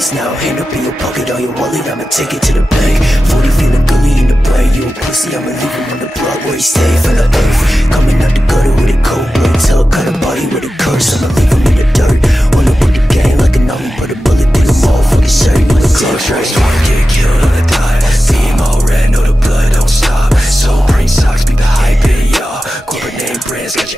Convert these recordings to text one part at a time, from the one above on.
this now. Hand up in your pocket, all your wallet, I'ma take it to the bank. 40 feeling bully in the brain, you a pussy, I'ma leave him on the block where he stay from the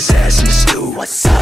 his ass into stew What's up?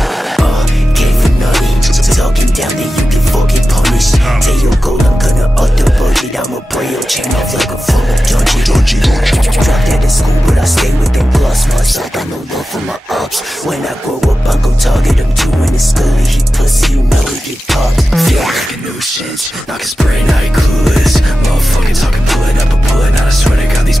Uh, came for nothing. Talking down, that you get fucking punished. Tell your goal, I'm gonna up the budget. I'ma break your chain off like a full of dungeon. Dropped out of school, but I stay with them plus much. I got no love for my ups. When I grow up, I'm gon' target them too. When it's good, he pussy, you know he get popped. Feel like a nuisance, knock his brain out, clueless Motherfucking talking, pulling up a pulling out I swear to God, these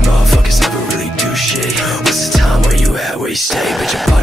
motherfuckers never really do shit What's the time, where you at, where you stay? Bitch, I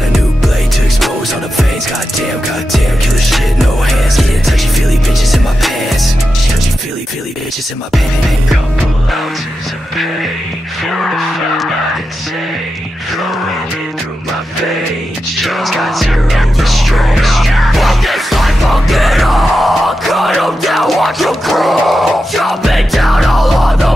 to expose on the veins. Goddamn, goddamn, Kill killer shit, no hands. Getting touchy-feely bitches in my pants. Touchy-feely, feely bitches in my pants. Couple ounces of pain For the felt not insane. Flowing in through my veins. Just